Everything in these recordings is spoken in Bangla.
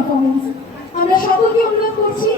পারফরমেন্স আমরা সকলকে অনুরোধ করছি,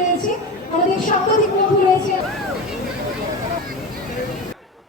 রয়েছে আমাদের সাংবাদিক বন্ধু রয়েছে।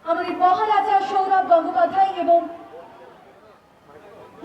আমাদের মহারাজা সৌরভ গঙ্গোপাধ্যায় এবং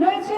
রয়েছে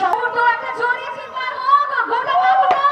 সমর্থ একটা জড়িয়ে চিৎকার হোক গোটা বাবুটা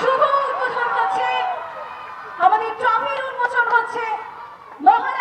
শুভ উদ্বোধন হচ্ছে। আমাদের ট্রফির উন্মোচন হচ্ছে। মহারাজার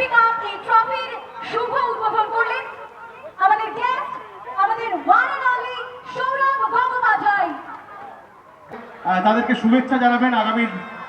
এমপি কাপ এই ট্রফির শুভ উদ্বোধন করলেন আমাদের গেস্ট আমাদের one and only Sourav Gangopadhyay. তাদেরকে শুভেচ্ছা জানাবেন আগামী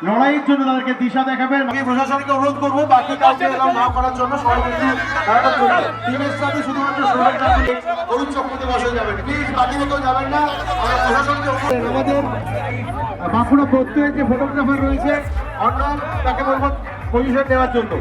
লড়াইয়ের জন্য তাদেরকে দিশা দেখাবেন। আমি প্রশাসনকে অনুরোধ করব বাকি কাউকে এলাম না করার জন্য সবাই কিন্তু চলবে টিমের সাথে শুধুমাত্র তরুণ চক্রতে বসে যাবেন। প্লিজ বাকি কেউ যাবেন না আমরা প্রশাসনকে অনুরোধ আমাদের বাঁকুড়া প্রত্যয়ের যে ফটোগ্রাফার রয়েছে অন্য তাকে বলব পজিশন নেওয়ার জন্য।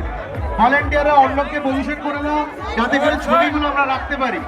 ভলেন্টিয়াররা অন্যকে পজিশন করে দাও যাতে করে ছবিগুলো আমরা রাখতে পারি।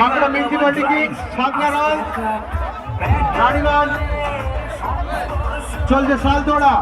বাঁকুড়া মিউনিসিপালিটি কিংস সাতনারায়ণ রানীগঞ্জ চলছে সালতোড়া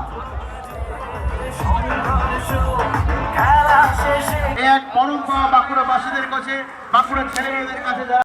এক পরম্পরা বাঁকুড়াবাসীদের কাছে বাঁকুড়া ছেলে মেয়েদের কাছে যারা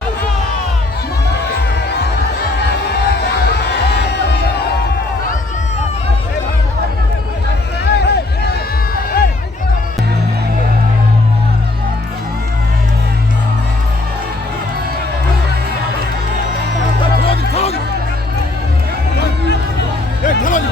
Let's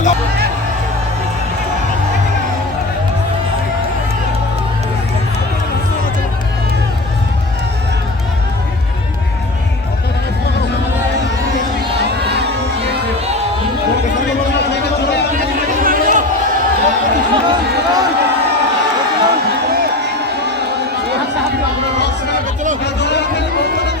go.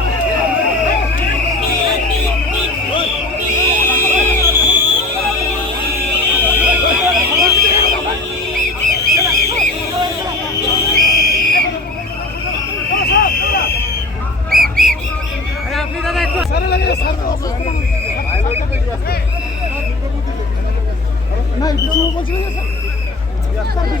আমরা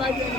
বাইরে থেকে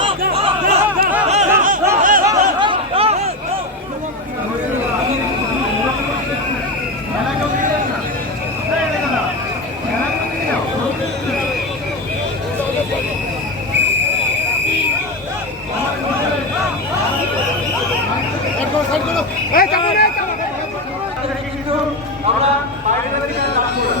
লাভ করব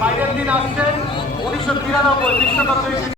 ফাইনাল দিন আসছেন উনিশশো তিরানব্বই বিশ্বকাপ